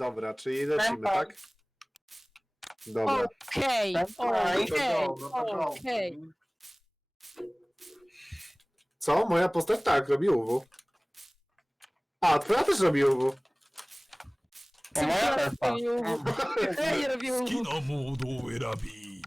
Dobra, czyli lecimy, tak? Dobra. Okej, okej, okej. Co? Moja postać? Tak, robi UW. A, twoja też robi UW. To moja pepa. Ej, robił Kino módu wyrabi.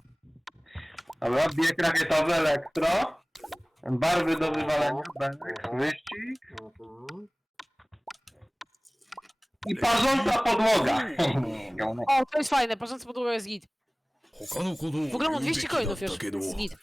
Dobra, bieg rakietowy, elektro. Barwy do wywalenia, bęk, wyścig. Mhm. I parząca podłoga. O, to jest fajne, parząca podłoga jest git. W ogóle mam 200 coinów już, jest git.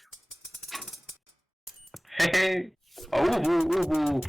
Hehe. O, ubu, ubu.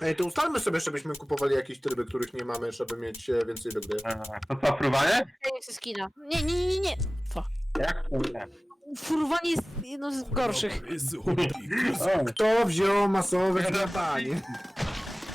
Ej, to ustalmy sobie, żebyśmy kupowali jakieś tryby, których nie mamy, żeby mieć e, więcej wygry. A, To fruwanie? Ja nie chcę skina. Nie, nie, nie, nie, Jak kurde. Furwanie jest jedno z gorszych. Kto wziął masowe chlebanie?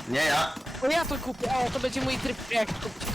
Nie ja. O, ja to kupię. O, to będzie mój tryb, jak kupić.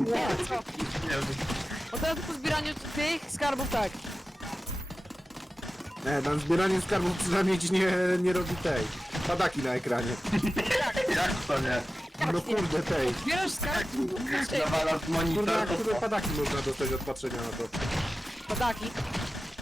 Nie, co? Od razu po zbieraniu tych skarbów tak. Nie, tam zbieranie skarbów przynajmniej ci nie, nie robi tej. Padaki na ekranie. Jak to nie? No kurde, tej. Zbierasz skarb, Zawala z Kurde, jak padaki można dostać od patrzenia na to? padaki.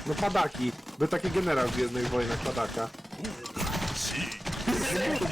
No padaki. Był taki generał w jednej wojnach padaka.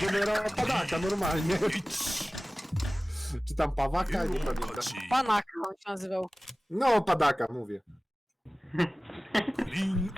Generał padaka, normalnie. Czy tam pawaka? Nie pamiętam. Panaka, on się nazywał. No, padaka, mówię.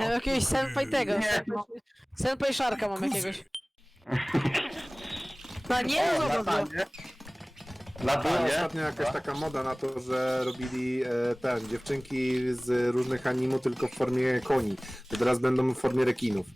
Mam jakiegoś senpai tego. Senpai szarka mam jakiegoś. No nie, no, no, no. dobra latanie. Była Latanie. ostatnio jakaś taka moda na to, że robili e, ten, dziewczynki z różnych animu tylko w formie koni. To teraz będą w formie rekinów.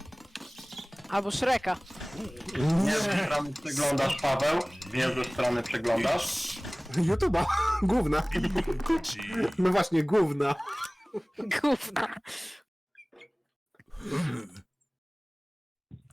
Albo Shreka. Nie ze strony przeglądasz, Paweł. Nie ze strony przeglądasz. YouTube'a, główna. No właśnie, główna. Gówna.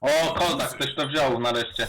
O, Kodak, ktoś to wziął nareszcie.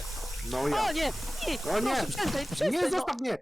No O ja. nie, nie, O nie. proszę, przestań, przestań. Nie, no. zostaw mnie!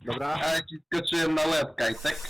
Dobra, A ja ci skoczyłem na łeb, Kajtek.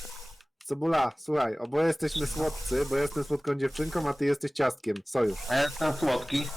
Cebula, słuchaj, oboje jesteśmy słodcy, bo ja jestem słodką dziewczynką, a ty jesteś ciastkiem. Sojusz. A ja jestem słodki.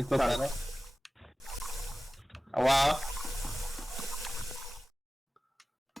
I co Tak. teraz? Ała.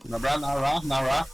Dobra, nara, nara.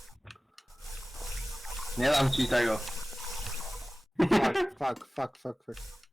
Nie dam ci tego. Fuck, fuck, fuck, fuck, fuck.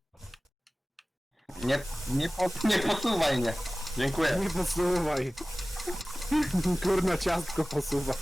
Nie, nie, po, nie posuwaj mnie. Dziękuję. Nie posuwaj. Kurna ciastko posuwa.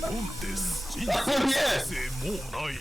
なんです人あすげえ生もうない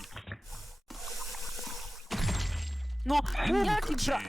No, jaki 勝ち bra...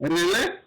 Ryly?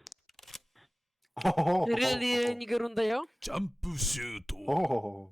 O, Really, Nigerundejo? ジャンプシュート o,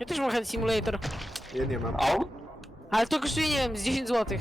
Ja też mam Hand Simulator. Ja nie mam. Out? Ale to kosztuje, nie wiem, z 10 zł.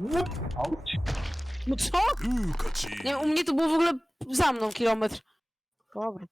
Łup. Out? No co? グー勝ち Nie, u mnie to było w ogóle za mną kilometr. Dobra.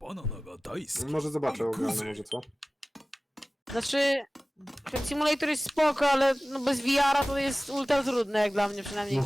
バナナが大好き Może zobaczę oglądam, może co? Znaczy, Hand Simulator jest spoko, ale no bez VR-a to jest ultra trudne, jak dla mnie przynajmniej.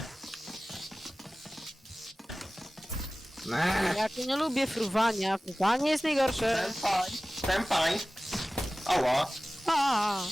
Nee. Ja tu nie lubię fruwania, fruwanie jest najgorsze. Senpai. Senpai! Ała! A.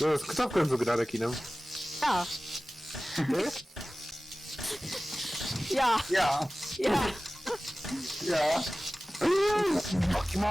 No, jest- kto w końcu gra rekinem? Ja. Ty? Ja. Ja! Ja. Ja!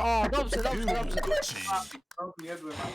O, dobrze, dobrze, dobrze. Jedły mam.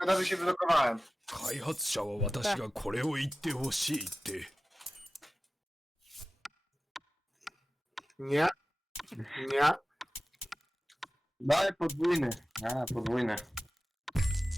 Szkoda, że się wylokowałem. 開発者は私がこれを言ってほしいって Nie. Nie. Daj podwójny. A, podwójny.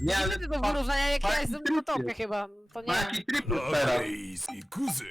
Nie, Nie ale ale do wyrównania, jak ja fajny jestem tryb na topie jest. chyba. To ma nie. jaki tryb ラ teraz. フェイズ行くぜ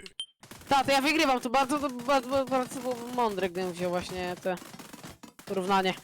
Ta, to ja wygrywam, to bardzo, to bardzo, bardzo byłoby mądre, gdybym wziął właśnie te porównanie.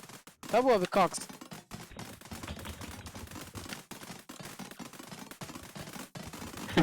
To byłoby koks.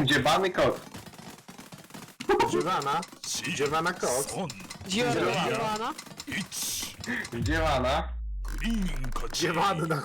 Dziebany kot. Dziewana, 4 dziewana koks. 3 Dziurana. 1 Dziewana. クリーン勝ち Dziewanna.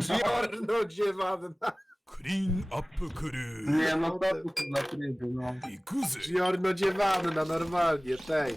Giorno dziewanna. クリーンアップクルー Nie no, to tu za tryby, no. 行くぜ Giorno dziewanna, normalnie, tej.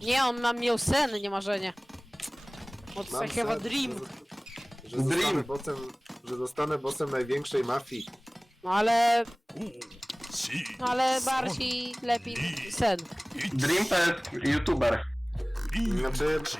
Nie, on ma miał sen, nie marzenie. Od Mam I have a sen, dream. Że, że zostanę Dream. bossem, że zostanę bossem największej mafii. No ale, 5 4 no ale bardziej lepiej sen. Dream to jest youtuber. クリーン Znaczy, 勝ち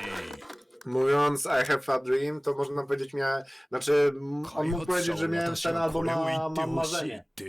mówiąc I have a dream, to można powiedzieć miałem, znaczy m, on mógł powiedzieć, że miałem sen albo ma, mam marzenie. て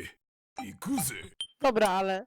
行くぜ Dobra, ale...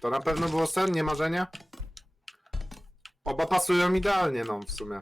To na pewno było sen, nie marzenie? Oba pasują idealnie, no w sumie.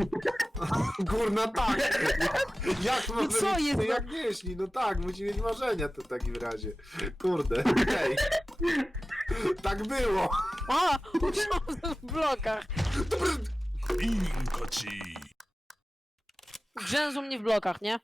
Górna tak! Jak no co mieć, jest, no? jak nie jeśli? No tak, musi mieć marzenia to w takim razie. Kurde, hej. Tak było! A! Usiądę w blokach! Bingo ci! Grzęzu mnie w blokach, nie?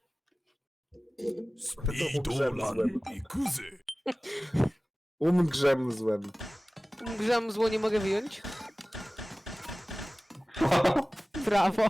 Idolan i kuzy! Umgrzem złem. Zło nie mogę wyjąć Brawo.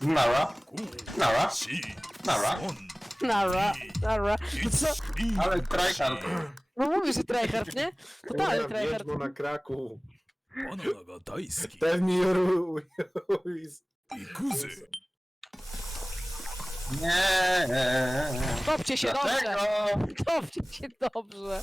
Nara. 5 Nara. 4 Nara. 3 Nara, nara. No co? 2 Ale tryhard. No mówisz, że tryhard, nie? Totalny Kurna, tryhard. wiedźmo na kraku. バナナが大好き Tell me your... 行くぜ Nie. Topcie się dobrze. Dlaczego? Topcie się dobrze.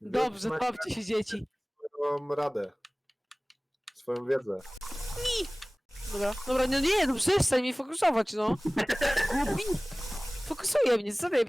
Dobrze, topcie się dzieci. Swoją radę. Swoją wiedzę. Dobra, dobra, no nie, no przestań mi fokusować, no. Gubi. Fokusuje mnie, co ty?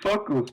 Fokus.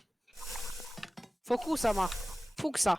Fokusa ma. Fuksa.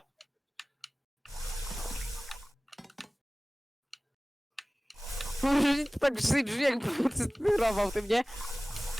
Może to tak brzmi, brzmi jakby sterował tym, nie?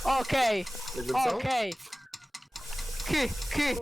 Okej, okej. Ky, ky,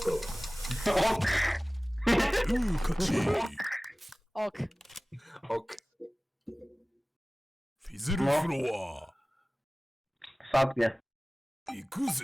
ok. Ok. Ok. フィズルフロア Satnie. 行くぜ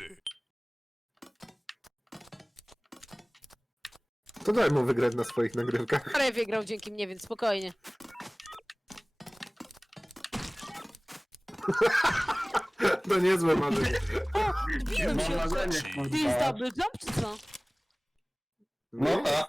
To daj mu wygrać na swoich nagrywkach. Ale wygrał dzięki mnie, więc spokojnie. To niezłe marzenie. O, wbiłem Mam się. marzenie, Ty jest kurwa. double jump, czy co? No tak.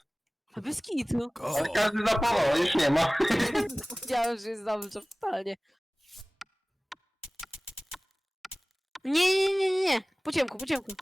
A Bez kitu. ガ Ale każdy zapalał, już nie ma. Wiedziałem, że jest double jump, totalnie. Nie, nie, nie, nie, nie. Po ciemku, po ciemku.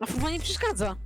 A fuma nie przeszkadza.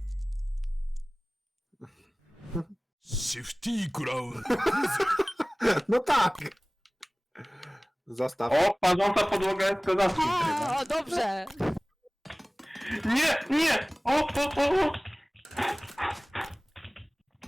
シフティークラウン No tak. Zostaw. O, padąca podłoga jest kozackim trybem. O, dobrze. Nie, nie! O, o, o, o!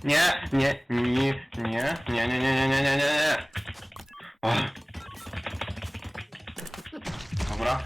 Nie, nie, nie, nie, nie, nie, nie, nie, nie, nie, nie, nie. O. Dobra.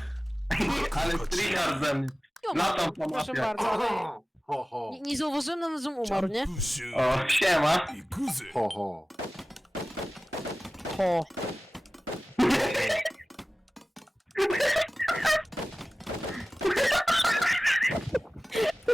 Ale streamer ze mnie. Latam po proszę mapie. bardzo. ej, Ho, ho, Nie, nie zauważyłem, na Zoom umarł, nie? O, siema. i guzy. ho, ho. Ho.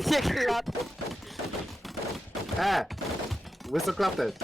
Jak lat. E! Wysoklatec!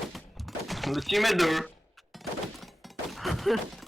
Lecimy dur.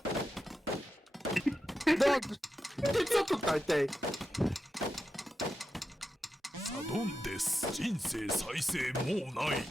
大体サドンデス人生再生もうない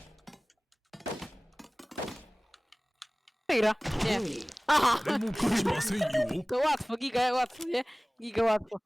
Chwila. Nie. Aha! Temu kurwa seniu. To łatwo, giga łatwo, nie? Giga łatwo.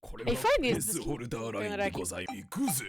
これはえファインで S すホルダーラインでございます。行くぜ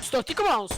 Stotik bounce!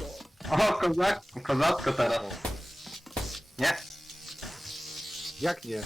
O, kozak, kozatko teraz. Nie? Jak nie?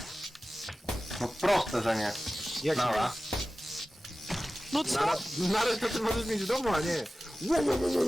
No proste, że nie. Jak Nara. No co? Naraz, naraz to ty możesz mieć w domu, a nie. Wo, wo, wo.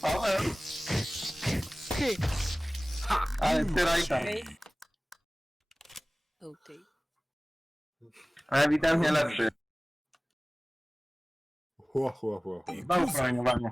Paweł. Okej. Ale ty rajta. Okej. Okej. A ewidentnie lepszy. Chła, chła, chła. Znowu promieniowanie.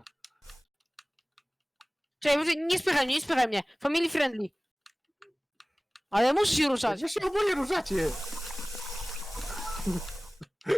Czekaj, może nie spychaj mnie, nie spychaj mnie. Family friendly. Ale muszę się ruszać. Gdzie się oboje ruszacie?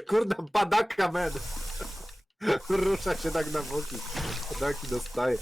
Kurda, padaka, men. Rusza się tak na boki. Padaki dostaje.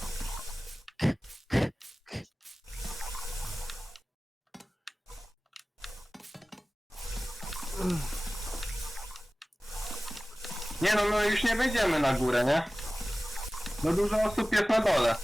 Nie no, no już nie wejdziemy na górę, nie? No dużo osób jest na dole.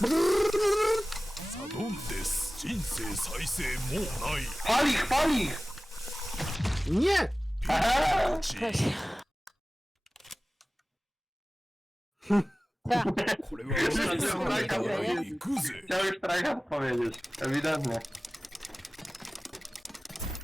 サドンです人生再生もうない Pal ich, pal ich! Nie! Aha! ち Weź. Tak. これは Dobra, 行くぜ Chciał już tryhard powiedzieć, ewidentnie.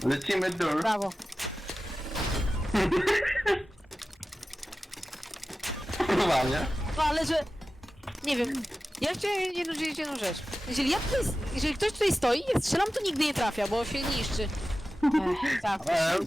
Lecimy dur. Brawo. Chyba, nie? No ale że... Nie wiem. ja jeszcze jedną, jedną rzecz. Jeżeli, ja tutaj, jeżeli ktoś tutaj stoi, jak strzelam, to nigdy nie trafia, bo się niszczy. Ech, tak. Eee.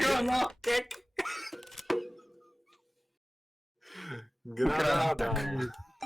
Granatek! Granata!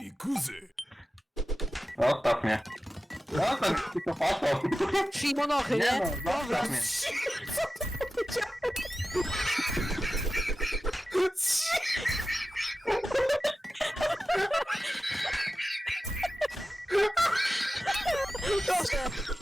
I kuzy! Zostaw mnie. No, Zostaw, psychopato! Trzy monochy, nie? nie? No, Dobra. Co ty powiedziałeś? Kurwa! Cicho! いい子たちふむ Haha, Boże, ła. Boli, boli, nie? Boli. O, Boże. フィズルフロア Shimonochy. No to nie po co się rąbać.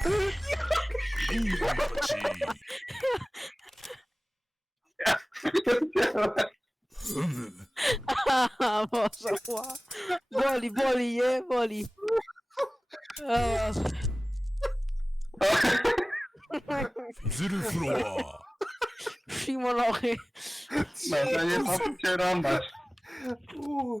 U.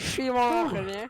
Shimonochy, nie?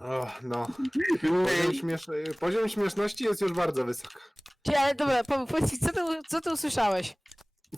O, no. Poziom, śmiesz... Poziom śmieszności jest już bardzo wysoki. Ty, ale dobra, po- powiedz mi, co ty, co ty usłyszałeś?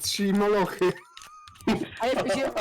Trzy molochy. A ja powiedziałem...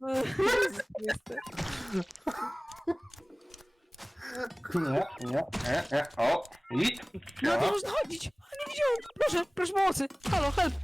No. Nie, nie, nie, nie. O, idź. No to No. można chodzić. Nie widziałem. Proszę, proszę pomocy. Halo, help.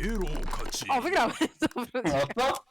イエロー勝ち O, wygrałem. Dobra. No co?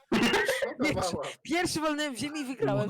Pierwszy, pierwszy walnąłem w ziemi i wygrałem.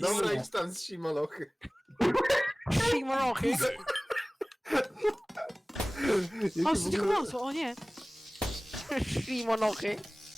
Dobra, idź tam z simolochy. Shimonochy. 行くぜ O, co tylko mocno, o nie. Shimonochy.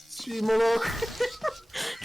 Simolochy.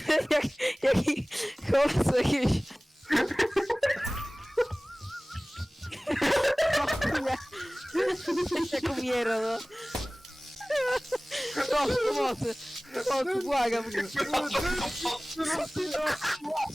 Jak, jaki chłopcy jakieś... Jak umiera, no. Proszę pomocy! Pomocy, błagam!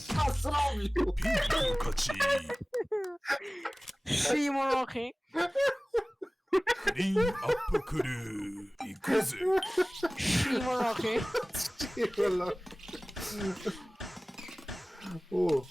Co zrobił? Pierdolko ci! Shimoroki! Ring Apokuru! I kuzy! Shimoroki! Uff,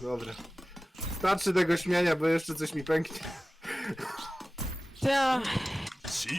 dobra. Starczy tego śmiania, bo jeszcze coś mi pęknie. Ta...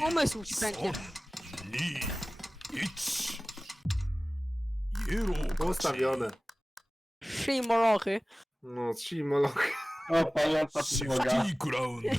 Umysł ci pęknie. Ustawione. Trzy molochy. No, trzy molochy. O, paląca przymoga. シフティークラウンド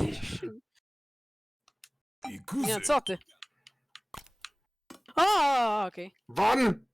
行く Nie, co ty? A, okej. Wan!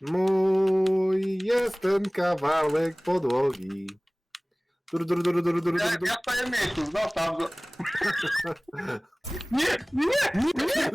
Mój jest ten kawałek podłogi. Dur dur dur dur dur Ja, dur. ja stoję w miejscu, zostaw go. Nie, nie, nie, nie!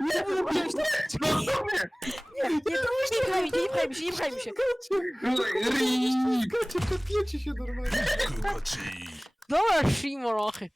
Nie mówisz, zostaw mnie! Nie pchaj mi nie pchaj mi się, nie pchaj mi się. Rii! Gacie, kapiecie się normalnie. Dobra, Shimorochy.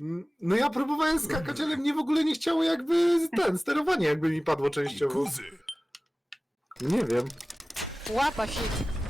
Mm, No ja próbowałem skakać, ale mnie w ogóle nie chciało jakby ten, sterowanie jakby mi padło częściowo. Kuzy. Nie wiem. Łapa się.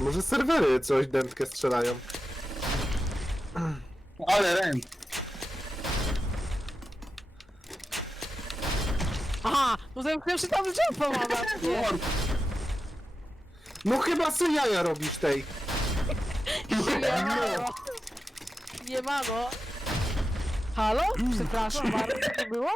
Może serwery coś dętkę strzelają. Ale ręk. Aha, no zamknąłem się tam z jumpa, No chyba se jaja robisz tej. Nie mamo. No. Nie. Halo? Przepraszam bardzo, co to było?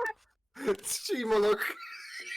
Cimolog.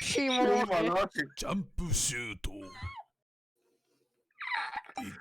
Simo. Kurwa, Jump shootu i.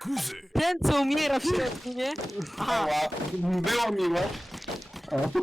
Ten co umiera w środku, nie? Aha, Było miło.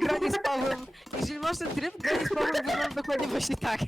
granie z Pawłem. Jeżeli masz ten tryb, granie z Pawłem wygląda dokładnie właśnie tak.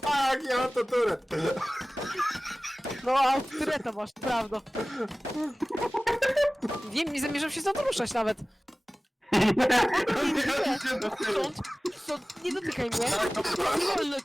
Tak, ja mam to turet. No, a które to masz, prawda. Wiem, nie zamierzam się stąd ruszać nawet. Nie, nie, nie, nie dotykaj mnie. Tak,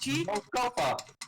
nie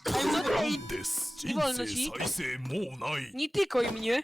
I'm not な paid. んです人今の生日再生もうない Nie tykaj mnie.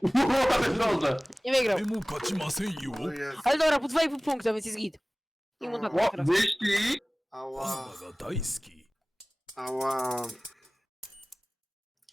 Ale dobrze. Nie wygrał. でも勝ちませんよ O jest. Ale dobra, po 2,5 punkta, więc jest git. I mu tak O, teraz. wyścig. パ Ała, ンダが大好き ała.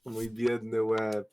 Mój biedny łeb.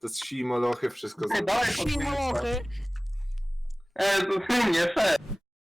To z simolochy wszystko Ej, zrobił. Dawaj Simolochy. E, to nie fair.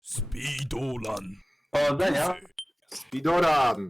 スピードラン Powodzenia. Speedorun.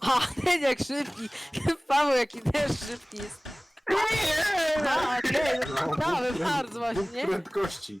A, ten jak szybki. Paweł, jaki też szybki jest. A, okej, No, damy bóg bardzo pręd- właśnie. bóg prędkości.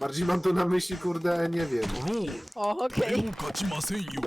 Bardziej mam tu na myśli, kurde, nie wiem. ドロー O, で okej. も勝ちませんよ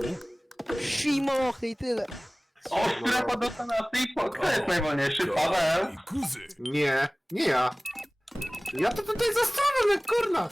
Simolochy i tyle. Ostre podotonaty i po... Kto jest najwolniejszy? Paweł? 行くぜ Nie, nie ja. Ja to tutaj zastanę, kurna.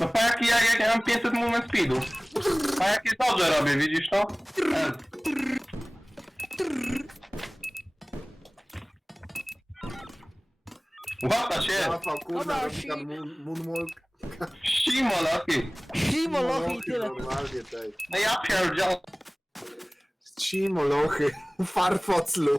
No pa jaki jak, jak ja mam 500 movement speedu. A jakie dobrze robię, widzisz to? E, Łata się! Rafał, kurna, Dobra, robi si- tam moon- moonwalk. Simolaki! Simolochy i tyle. Normalnie tej. No ja pierdziel... Simolochy. Farfoclu.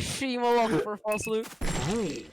Simolochy for foslu. ドロー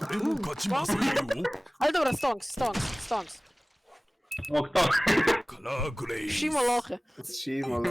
誰も勝ちませんよ ale dobra, stonks, stonks, stonks. O, kto? Shimo lochy. Z Shimon.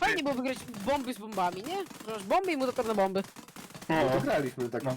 Fajnie było wygrać bomby z bombami, nie? Wrzucasz bomby i mu dokładne bomby. No to graliśmy tak No. e,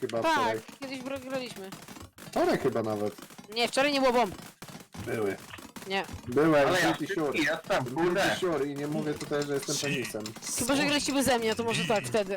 chyba Tak, wczoraj. kiedyś graliśmy. Wczoraj chyba nawet. Nie, wczoraj nie było bomb. Były. Nie. Byłem Ale ja, Beauty Shore. ja tam, Beauty kurde. I nie mówię tutaj, że jestem penisem. Chyba, że graliśmy ze mnie, to może tak wtedy.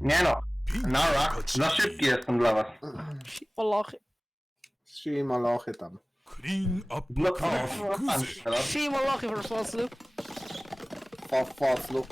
Nie no, Nara, na szybki jestem dla was. Polochy. Trzy tam. Clean up No, o, no, pan no, no, Kuzy. teraz. Trzy po prostu.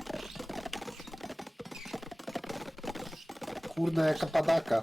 Kurde, jaka padaka.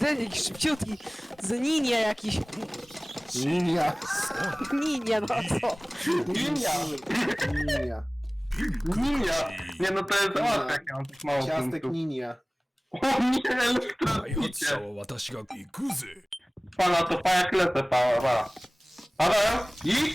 Ten jakiś szybciutki. Z ninia jakiś. Linia. Ninia, no co? Linia. Linia. No ninja! Nie no to jest załatwia, jak mam tak mało Ciastek ninja. O nie, Daj elektronicie! odsał, watashi ga ikuzy. Pana to pa jak lecę, pa, pa. Paweł? I?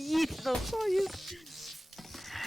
Nic, no co jest?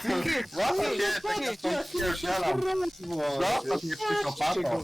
Łapie się, tak jak to spierdzielam. Zostaw mnie psychopatą.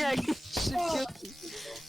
Jak szybciutki.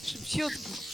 Szybciutki.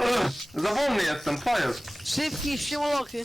Ugh, Za wolny jestem, co jest? Szybki, siłoloki.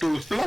Tu slow!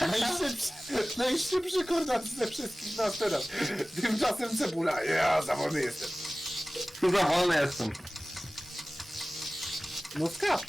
Najszybszy, najszybszy koordynat ze wszystkich nas teraz. Tymczasem cebula. Ja zawolny jestem. Tu za wolny jestem. No skap.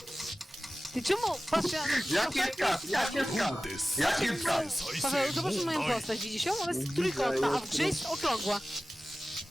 Ty czemu patrzę na... Jaki skap? Jaki skap? Jaki skap? Paweł, zobacz moją postać, widzisz ją? Ona jest trójkątna, a w jest okrągła.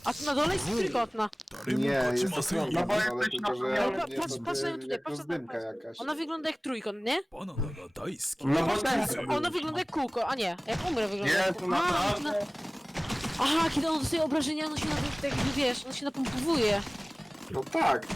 A tu na dole jest wilgotna. Nie, jest to trójkąt, No bo jesteś na- Ale no patrz- patrz na tutaj, patrz na Ona wygląda jak trójkąt, nie? No bo. Ona wygląda jak kółko, a nie, jak umrę wygląda Nie, jak to kółko. Naprawdę. Aha, kiedy on dostaje obrażenia, on się na tak wiesz, on się napompowuje. No tak.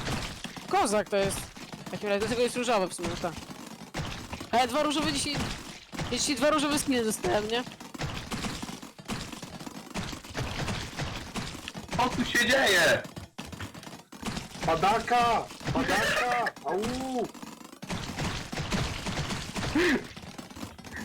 Kozak to jest. W takim razie, dlatego jest różowe w sumie, tak. Ale dwa różowe dzisiaj... Dzisiaj dwa różowe skiny dostałem, nie? Co tu się dzieje? Padaka! Padaka! Au!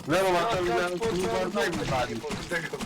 Zero ma to Padaka, widzę, pociągu. kurwa, wywalił. Tego.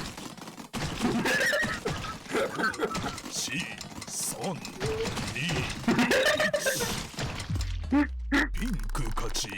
シー 3、2、1ピンク勝ち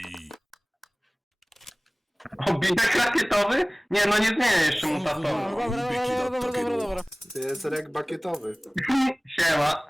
O, binek rakietowy? Nie, no nie zmienia jeszcze Dobra, mutatorów. dobra, dobra, dobra, dobra, dobra, dobra. To jest rek bakietowy. Siema.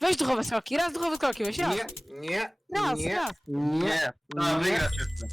Weź duchowe skoki, raz duchowe skoki, weź raz. Nie, nie, Raz, nie, raz. Nie. Trzeba Nie. wygrać jeszcze.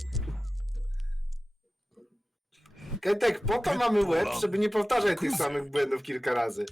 Kajtek, po to mamy łeb, żeby nie powtarzać tych samych błędów kilka razy.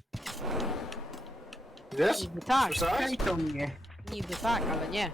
Wiesz? Niby tak, Słyszałeś? to mnie. niby tak, ale nie.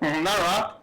Nara.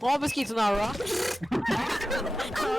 O, bez kitu, Nara.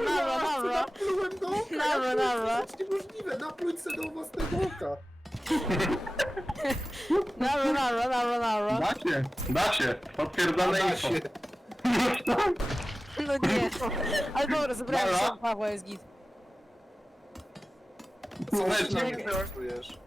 Nara, Nara. Naplułem do oka! Dobra, jak dobra. To jest niemożliwe, napluć sobie do własnego oka. Nara, Nara, Nara, Nara. Da się. Da się. Potwierdzone Da info. się. No nie. Ale dobra, zebrałem Dobra. się, Pawła jest git. Na mnie mnie. czujesz?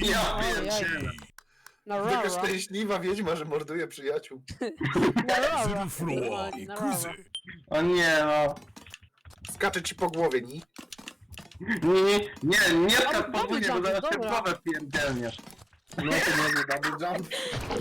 Ja Ojej. wiem na Taka szczęśliwa wiedźma, że morduje przyjaciół. Na rara. Zrufruo i kuzy. O nie, no. Skacze ci po głowie, ni. Nie, nie, nie, nie skacz po double płynie, bo zaraz się dobra. głowę pierdzielniesz. No to nie double jump.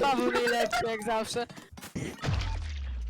Paweł najlepszy jak zawsze.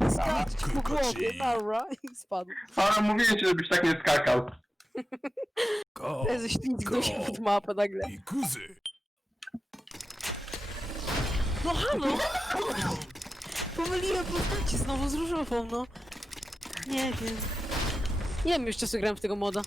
Skacz ci po głowie, nara i spadł. Ale mówiłem ci, żebyś tak nie skakał. Ko, Jezu, ślizgnął się pod mapę nagle. i kuzy. No halo! Pomyliłem postaci znowu z różową, no. Nie wiem. Nie wiem, już czasu gram w tego moda.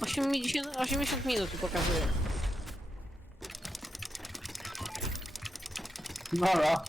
80, 80 minut mi pokazuje. Nara.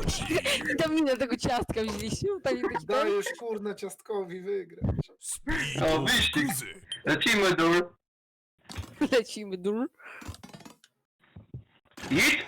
ピンク勝ち I tam minę tego ciastka wzięliście, tak jak taki Dajesz kurna ciastkowi wygrać. スピードを行くぜ Lecimy, dur. lecimy dur. Idź.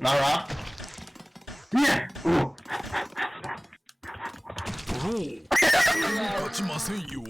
Nara. Nie. U. ドロー勝ちませんよ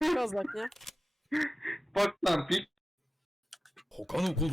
Kozak, nie? Podstąpić. 他のことを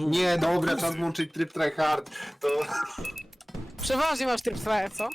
Nie, dobra, czas włączyć tryb tryhard. To Przeważnie masz tryb tryhard, co?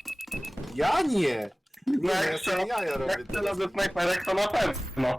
ja nie. Nie, Jak ja sobie jaja robię Jak teraz. ze snajperek, to na pewno.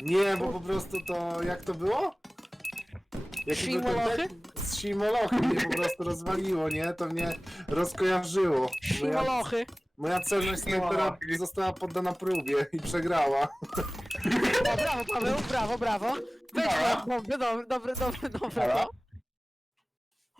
Nie, bo po prostu to, jak to było? Jaki był ten Shimolochy? Z Shimolochy mnie po prostu rozwaliło, nie? To mnie rozkojarzyło. Moja, Simolochy. Moja celność snajpera została poddana próbie i przegrała. O, brawo, Paweł, brawo, brawo. Weź no, Dobra. go, dobry, dobry, dobry, no.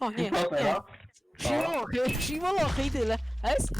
O nie, nie. teraz? Siłolochy, i tyle. Es?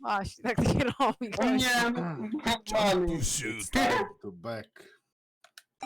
Właśnie, tak się robi. O nie! No, Manu. Shoes to back.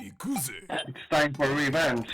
i kuzy. It's time for revenge.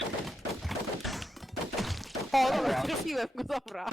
O, dobra, trafiłem go, dobra.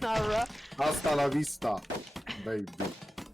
Dobra. Hasta la vista, baby.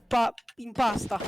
Pa, impasta.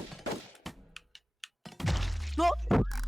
No,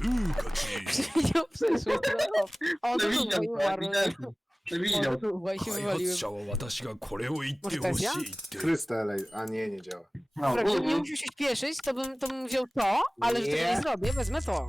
ルー勝ち przewidział przyszłość. no. A on to Przewidział długo i to, umarł. ewidentnie. Przewidział. On długo i się 開 wywaliłem. 発者は私がこれを言ってもしかしてほしいって。 Krystal, a nie, nie działa. No, Dobra, gdybym nie u, musiał się śpieszyć, to bym, to bym wziął to, ale że tego Nie. nie zrobię, wezmę to.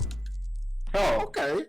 to. Okej.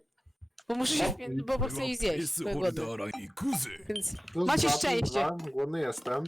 bo muszę się, bo, bo chcę ich zjeść. i kuzy. Więc Plus macie dwa, szczęście. dwa, Głodny jestem.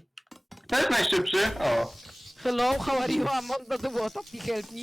To jest najszybszy? O. Hello, how are you? I'm on the water, please help me.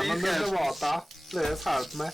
A mam do łota. To jest help me.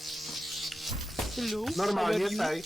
Hello, Normalnie tej.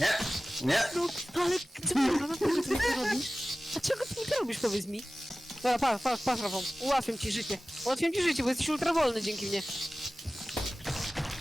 Nie, nie. No, ale co? ty tak robisz? Dlaczego ty tak robisz, powiedz mi? Dobra, patrz, patrz, patrz, Ułatwiam ci życie. Ułatwiam ci życie, bo jesteś ultrawolny dzięki mnie.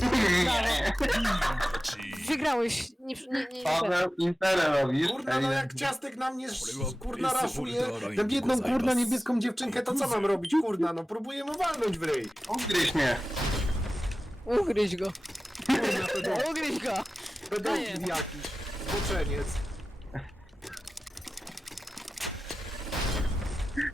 Wygrałeś. Nie, nie, nie, nie. Paweł, interę robisz. Kurna, no jak ciastek na mnie sz- kurna raszuje. Tę biedną kurna niebieską dziewczynkę, to co mam robić kurna? No próbuję mu walnąć w ryj. Ugryź mnie. Ugryź go. Kurna, Ugryź go. pedofil jakiś. Zboczeniec.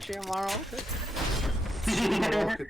Siemano.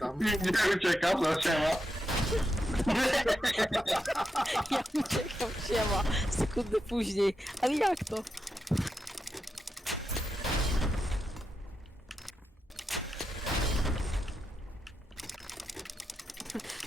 Tam. Gdzie uciekasz? No siema. Ja uciekam, siema. Sekundę później. Ale jak to?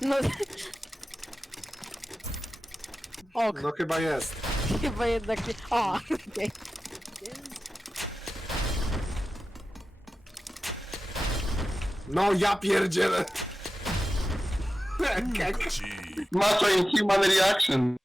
No... Ok, No chyba jest. chyba jednak nie... O, okej. No ja pierdzielę. 勝ち Macho Inhuman Reaction.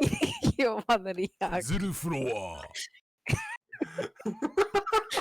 Jomany jak. ズルフロア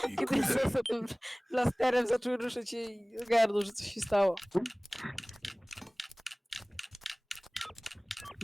行 Kiedy くぜ został tym plasterem, zaczął ruszyć i ogarnął, że coś się stało.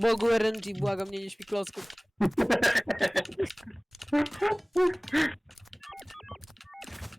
Bogu RNG, błagam, nie nieś mi klocków.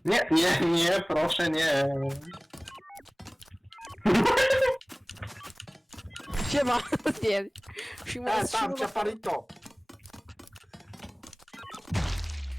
Nie, nie, nie, proszę nie. Siema! Nie. Siema, E, tam, siema. ciaparito.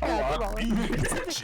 Ja, Ała. chyba. いい勝ち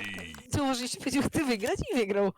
Co, może się powiedział, ty wygrać i wygrał.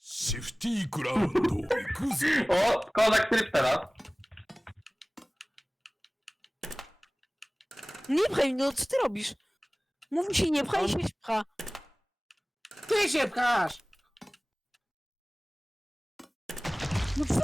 シフティークラウンド行くぜ O, kozak tryb teraz. Nie pchaj, no co ty robisz? Mówi się nie pchaj i się pcha. Ty się pchasz! No co?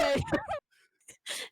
Ej,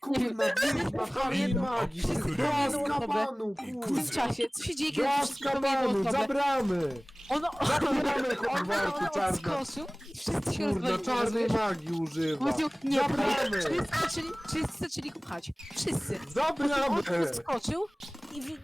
Kurna, kurwa, fajnie magii. Łaska panu, W tym kurwa. czasie, co się dzieje, kiedy wszyscy Łaska robią jedną panu, osobę? zabramy. Ono, Zabramy Hogwartu ono odskoczył i wszyscy się Kurna, rozwalili, czarnej rozumiesz? magii używa. Powiedział, nie. Zabramy. Wszyscy zaczęli, wszyscy zaczęli go pchać. Wszyscy. On Zabramy. odskoczył i wi-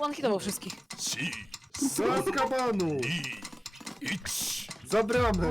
on hitował wszystkich. 4 Łaska panu. 2 1 Zabramy.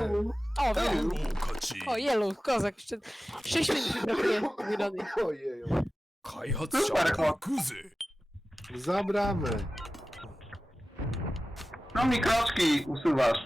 O, wiem. の勝ち O, yellow, kozak, jeszcze 6 minut mi brakuje wyrody. Ojeju. 開発者行くぜ Zabramy. No mi kroczki usuwasz.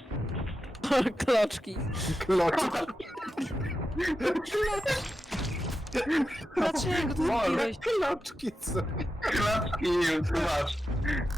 Kloczki. Kloczki. Dlaczego ty zrobiłeś? Klaczki, co? Klapki, zobacz.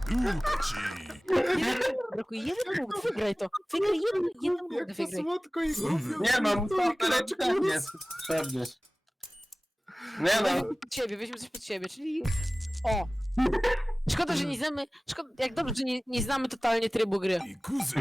Dupci! Jeden punkt, brakuje, jeden punkt, wygraj to. Wygraj jeden, jeden punkt, Jak to wygraj. słodko i głupio. Nie mam, to i klaczki. czterech jest. Czterdzieści. Nie mam. Weźmy pod weźmy coś pod siebie, czyli... O! Szkoda, że nie znamy... Szkoda, jak dobrze, że nie, nie znamy totalnie trybu gry, I kuzy!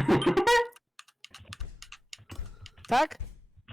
tak?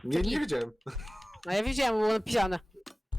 Nie, nie wiedziałem. No ja wiedziałem, bo było napisane.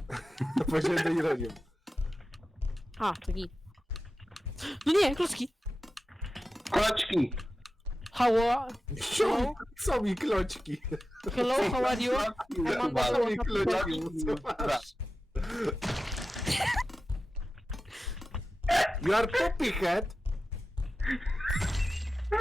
Powiedziałem to ironią. A, to nie. No nie, klocki. kroczki. How, Co, co mi kloczki? hello, how are you? Kroczki mam. Co mi kloczki? Co masz? You are poppy head.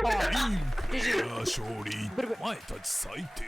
O, いや勝利前たち最低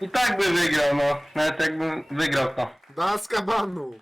I tak by wygrał, no. Nawet jakbym wygrał to. Do Azkabanu.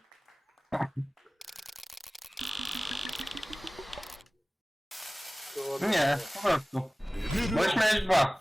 To- Nie, po prostu. レベル Bo już miałeś dwa.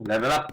Level up.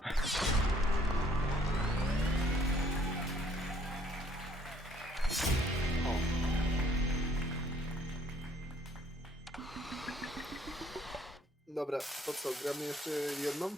Dobra, to co, gramy jeszcze jedną?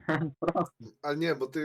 Ale nie, bo ty